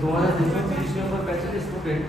তোমাদের দুশো তিরিশ নম্বর ব্যাচের স্টুডেন্ট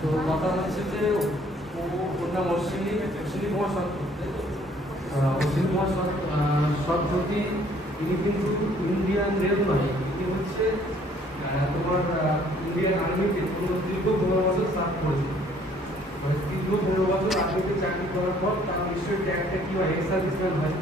তো কথা হচ্ছে যে ও ওর নাম অশ্বিনী অশ্বিনী কুমার সত্য অশ্বিনী কুমার সত্য আহ, সত্যজি ইনি কিন্তু ইন্ডিয়ান রেল নয় ইনি হচ্ছে তোমার ইন্ডিয়ান আর্মিতে কোনো দীর্ঘ পনেরো বছর সার্ভ করেছে মানে দীর্ঘ পনেরো বছর আর্মিতে চাকরি করার পর তার নিশ্চয়ই ট্যাগটা কি হয়? এক্স হয়।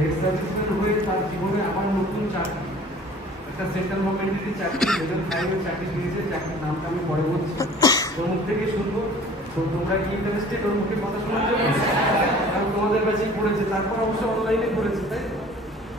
এক্স সার্ভিসম্যান হয়ে তার জীবনে আবার নতুন চাকরি। একটা সেন্ট্রাল গভর্নমেন্টেরই চাকরি দুজন ফাইভের চাকরি দিয়েছে চাকরির নামটা আমি পরে বলছি। তোর মুখ থেকে শুনব, তো তোমরা কি ইন্টারেস্টেড ওর মুখে কথা শোনার জন্য? কারণ তোমাদের কাছেই পড়েছে, তারপর অবশ্য অনলাইনে পড়েছে, তাই?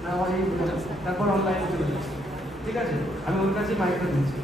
না এই তারপর অনলাইনে চলে যাচ্ছে। ঠিক আছে? আমি ওর কাছে মাইকটা দিচ্ছি।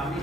আমি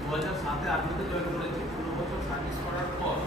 দু হাজার সাতে আর্মিতে জয়েন করেছি পনেরো বছর সার্ভিস করার পর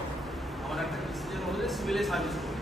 আমার একটা ডিসিশন হলো যে সিভিলে সার্ভিস করি।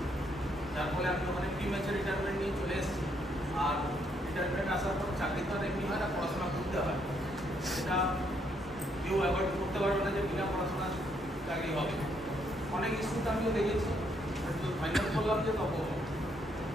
যার ফলে আমি ওখানে প্রি ম্যাচে রিটায়ারমেন্ট নিয়ে চলে এসেছি। আর রিটায়ারমেন্ট আসার পর চাকরি তো আর এমনি হয় না, পড়াশোনা করতে হয়। সেটা কেউ অ্যাভয়েড করতে পারবে না যে বিনা পড়াশোনা চাকরি হবে। অনেক ইস্যু আমিও দেখেছি। ফাইনাল করলাম যে তখন,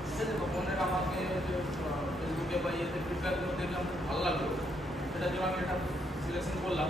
ঠিক আছে তপনের আমাকে ফেসবুকে বা ইয়েতে ফিডব্যাকগুলো দেখলাম ভালো লাগল। সেটার জন্য আমি একটা সিলেকশন করলাম।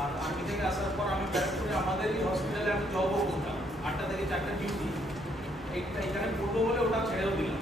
আর আর্মি থেকে আসার পর আমি ব্যাক করে আমাদেরই হসপিটালে আমি জবও করতাম। আটটা থেকে চারটা ডিউটি এইটা এখানে করব বলে ওটা ছেড়েও দিলাম।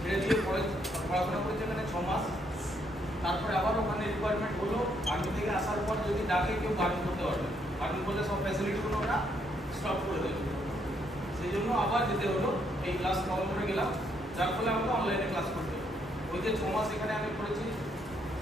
ছেড়ে দিয়ে পরে পড়াশোনা করেছি এখানে ছ মাস। তারপরে আবার ওখানে রিকোয়ারমেন্ট হলো। আর্মি থেকে আসার পর যদি ডাকে, কেউ গার্ডিং করতে পারবে। গার্ডিং করলে সব ফ্যাসিলিটিগুলো ওরা স্টপ করে দেবে। সেই জন্য আবার যেতে হলো। এই ক্লাস কমন করে গেলাম। যার ফলে আমাকে অনলাইনে ক্লাস করতে হলো। ওই যে ছ মাস এখানে আমি করেছি।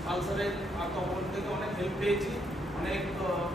সালসারে আর তখন থেকে অনেক হেল্প পেয়েছি। অনেক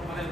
মানে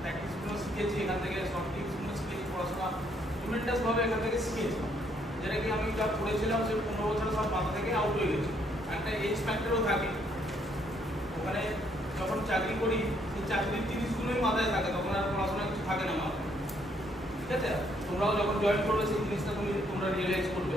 প্র্যাকটিসগুলো শিখেছি এখান থেকে শর্ট টিপসগুলো শিখেছি পড়াশোনা ট্রিমেন্ডাসভাবে এখান থেকে শিখেছি। যেটা কি আমি যা পড়েছিলাম সে পনেরো বছর সব মাথা থেকে আউট হয়ে গেছে। একটা এজ ফ্যাক্টরও থাকে। ওখানে যখন চাকরি করি, সেই চাকরির জিনিসগুলোই মাথায় থাকে, তখন আর পড়াশোনা কিছু থাকে না মাথায়। ঠিক আছে? তোমরাও যখন জয়েন করবে, সেই জিনিসটা তুমি, তোমরা রিয়েলাইজ করবে।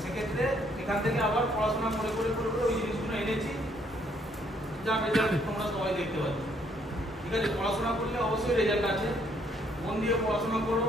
সেক্ষেত্রে এখান থেকে আবার পড়াশোনা করে করে করে করে ওই জিনিসগুলো এনেছি। যা রেজাল্ট তোমরা সবাই দেখতে পাচ্ছ। ঠিক আছে? পড়াশোনা করলে অবশ্যই রেজাল্ট আছে। মন দিয়ে পড়াশোনা করো।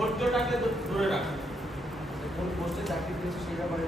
ধৈর্যটাকে ধরে রাখো। কোন পোস্টে চাকরি পেয়েছে সেই ব্যাপারে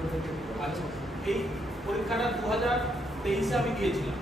আচ্ছা এই পরীক্ষাটা দু হাজার তেইশে আমি দিয়েছিলাম।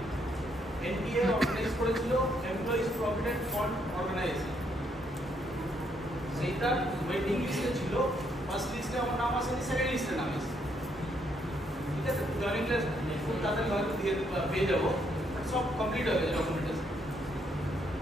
এনটিএ অর্গানাইজ করেছিল এমপ্লয়িজ প্রভিডেন্ট ফান্ড অর্গানাইজেশন সেইটা ওয়েটিং লিস্টে ছিল। ফার্স্ট লিস্টে আমার নাম আসেনি সেকেন্ড লিস্টে নাম এসেছে ঠিক আছে জয়েনিং লিস্ট খুব তাড়াতাড়ি হয়তো দিয়ে পেয়ে যাব। সব কমপ্লিট হয়ে গেছে ডকুমেন্টেশন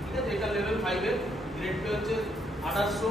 ঠিক আছে এটা লেভেল ফাইভের গ্রেড পে হচ্ছে আঠাশশো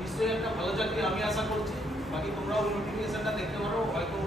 নিশ্চয়ই একটা ভালো চাকরি আমি আশা করছি। বাকি তোমরাও নোটিফিকেশনটা দেখতে পারো, হয়তো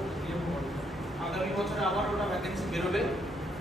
আগামী বছরে আবার ওটা ভ্যাকেন্সি বেরোবে।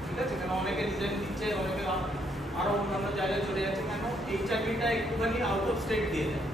ঠিক আছে? কেন অনেকে রিজাইন দিচ্ছে, অনেকে আ- আরও অন্যান্য জায়গায় চলে যাচ্ছে। কেন? এই চাকরিটা একটুখানি আউট অফ স্টেট দিয়ে দেয়।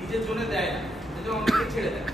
নিজের জন্য দেয় না। সেজন্য অনেকে ছেড়ে দেয়।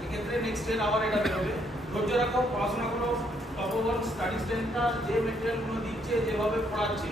সেক্ষেত্রে নেক্সট ইয়ার আবার এটা বেরোবে। ধৈর্য রাখো, পড়াশোনা করো। তপবন স্টাডি স্ট্রেন্থটা যে মেটেরিয়ালগুলো দিচ্ছে, যেভাবে পড়াচ্ছে,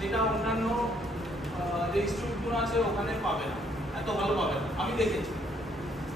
সেটা অন্যান্য যে ইনস্টিটিউটগুলো আছে, ওখানে পাবে না। ভালো পাবে আমি দেখেছি।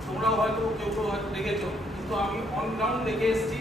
তোমরাও হয়তো, কেউ কেউ হয়তো দেখেছ। কিন্তু আমি অন গ্রাউন্ড দেখে এসেছি।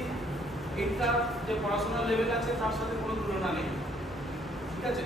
এটার যে পড়াশোনার লেভেল আছে, তার সাথে কোনো তুলনা নেই। ঠিক আছে?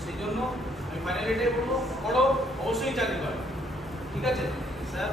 সেই জন্য আমি ফাইনালি এটাই বলব, পড়ো, অবশ্যই চাকরি পাবে। ঠিক আছে? স্যার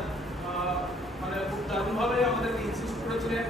মানে খুব দারুণভাবে আমাদেরকে ইনসিস্ট করেছিলেন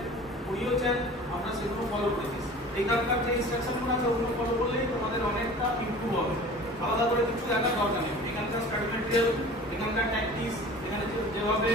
পড়িয়েছেন আমরা সেগুলো ফলো করেছি। এখানকার যে ইনস্ট্রাকশনগুলো আছে, ওগুলো ফলো করলেই তোমাদের অনেকটা ইম্প্রুভ হবে। আলাদা করে কিছু দেখার দরকার নেই এখানকার স্টাডি মেটেরিয়াল এখানকার ট্যাকটিক্স এখানে যে- যেভাবে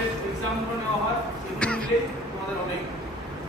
এক্সামগুলো নেওয়া হয়, সেগুলো মিলেই তোমাদের অনেক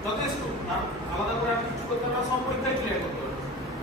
যথেষ্ট। আলাদা করে আর কিছু করতে হবে সব পরীক্ষায় ক্লিয়ার করতে হবে।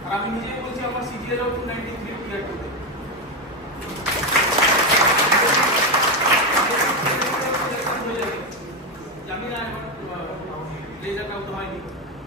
আর আমি নিজেই বলছি, আমার সিজিএলও টু নাইনটি থ্রি ক্লিয়ার করতে হবে।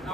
না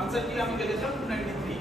আনসার কি আমি দেখেছিলাম টু থ্রি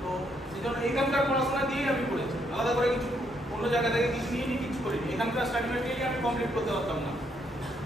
তো সেই জন্য এখানকার পড়াশোনা দিয়েই আমি পড়েছি আলাদা করে কিছু অন্য জায়গা থেকে কিছু নিয়ে কিছু করিনি। এখানকার স্টাডি মেটেরিয়ালই আমি কমপ্লিট করতে পারতাম না।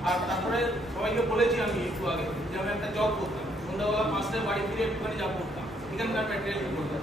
আর তারপরে সবাইকে বলেছি আমি একটু আগে যে আমি একটা জব করতাম। সন্ধ্যাবেলা পাঁচটায় বাড়ি ফিরে একটুখানি জব করতাম। এখানকার ম্যাটেরিয়াল করতাম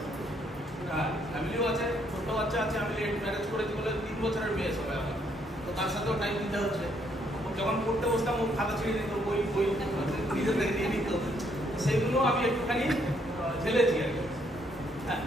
ফ্যামিলিও আছে, ছোট্ট বাচ্চা আছে, আমি লেট ম্যারেজ করেছি বলে তিন বছরের মেয়ে সবাই আমার। তো তার সাথেও টাইম দিতে হচ্ছে। যখন পড়তে বসতাম খাতা ছিঁড়ে দিত, বই বই, নিজের থেকে দিয়ে নিত। সেইগুলো আমি একটুখানি আহ, ঝেলেছি আর কি হ্যাঁ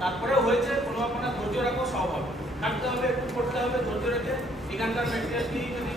তারপরে হয়েছে কোনো আপনার ধৈর্য রাখো সব হবে খাটতে হবে একটু করতে হবে ধৈর্য রেখে এখানকার মেটেরিয়াল দিয়ে যদি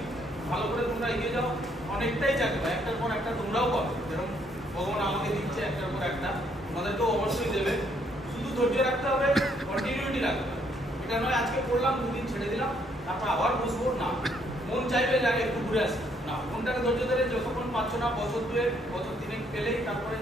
ভালো করে তোমরা এগিয়ে যাও, অনেকটাই চাকরি একটার পর একটা তোমরাও পাবে যেরকম ভগবান আমাকে দিচ্ছে, একটার পর একটা। তোমাদেরকেও অবশ্যই দেবে। শুধু ধৈর্য রাখতে হবে কন্টিনিউটি রাখতে হবে। এটা নয়, আজকে পড়লাম, দুদিন ছেড়ে দিলাম, তারপর আবার বসবো, না। মন চাইবে যে একটু ঘুরে আসি। না, মনটাকে ধৈর্য ধরে যতক্ষণ পাচ্ছ না, বছর দুয়েক, বছর তিনেক পেলেই তারপরে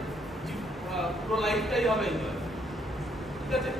পুরো লাইফটাই হবে এনজয় ঠিক আছে?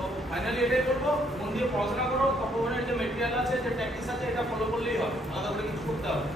তো ফাইনালি এটাই বলব মন দিয়ে পড়াশোনা করো, তপবনের যে মেটেরিয়াল আছে, যে ট্যাকটিস আছে, এটা ফলো করলেই হবে। আলাদা করে কিছু করতে হবে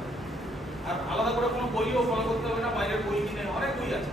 আর আলাদা করে কোনো বইও ফলো করতে হবে না, বাইরের বই কিনে। অনেক বই আছে।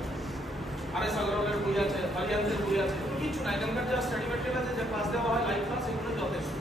আর এস আগরওয়ালের বই আছে আলিয়ান্সের বই আছে এগুলো কিছু না। এখানকার যা স্টাডি মেটেরিয়াল আছে, যে ক্লাস দেওয়া হয় লাইভ ক্লাস এগুলো যথেষ্ট।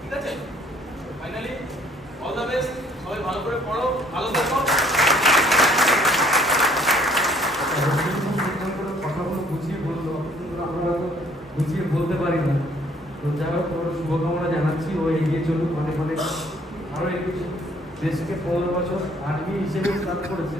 ঠিক আছে? ফাইনালি অল দ্য বেস্ট সবাই ভালো করে পড়ো, ভালো থাকো কথাগুলো বুঝিয়ে বলল কিন্তু আমরা হয়তো বুঝিয়ে বলতে পারি না তো যাই হোক ওর শুভকামনা জানাচ্ছি। ও এগিয়ে চলুক অনেক অনেক আরও এগিয়ে দেশকে পনেরো বছর আর্মি হিসেবে সার্ভ করেছে।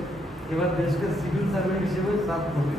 এবার দেশকে সিভিল সার্ভেন্ট হিসেবে সার্ভ করবে।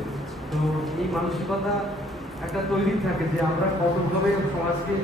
তো এই মানসিকতা একটা তৈরি থাকে যে আমরা কতভাবে সমাজকে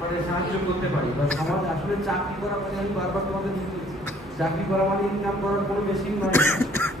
মানে সাহায্য করতে পারি। বা সমাজ আসলে চাকরি করা মানে আমি বারবার তোমাদের চাকরি করা মানে ইনকাম করার কোনো মেশিন নয়।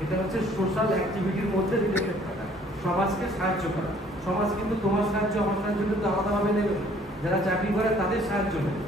এটা হচ্ছে সোশ্যাল অ্যাক্টিভিটির মধ্যে রিলেটেড থাকা। সমাজকে সাহায্য করা। সমাজ কিন্তু তোমার সাহায্য, আমার সাহায্য কিন্তু আলাদাভাবে নেবে না। যারা চাকরি করে তাদের সাহায্য নেবে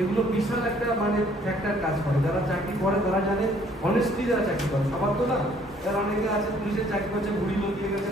এগুলো বিশাল একটা মানে ফ্যাক্টর কাজ করে। যারা চাকরি করে, তারা জানে অনেস্টলি যারা চাকরি করে, সবার তো না, যারা অনেকে আছে, পুলিশের চাকরি করছে বুড়ি লোক দিয়ে গেছে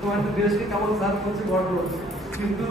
তোমার দেশকে কেমন সার্ভ করছে, গর্ব কিন্তু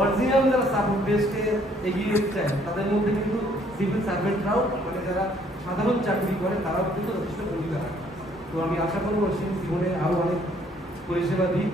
অরিজিনাল যারা সাপোর্ট দেশকে এগিয়ে চায়, তাদের মধ্যে কিন্তু সিভিল সার্ভেন্টরাও মানে যারা সাধারণ চাকরি করে, তারাও কিন্তু যথেষ্ট ভূমিকা তো আমি আশা করব জীবনে আরও অনেক পরিষেবা দিই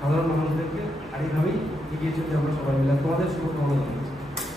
সাধারণ মানুষদেরকে, আর এইভাবেই এগিয়ে যেতে আমরা সবাই মিলে। তোমাদের শুভকামনা জানাচ্ছি।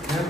হ্যাঁ,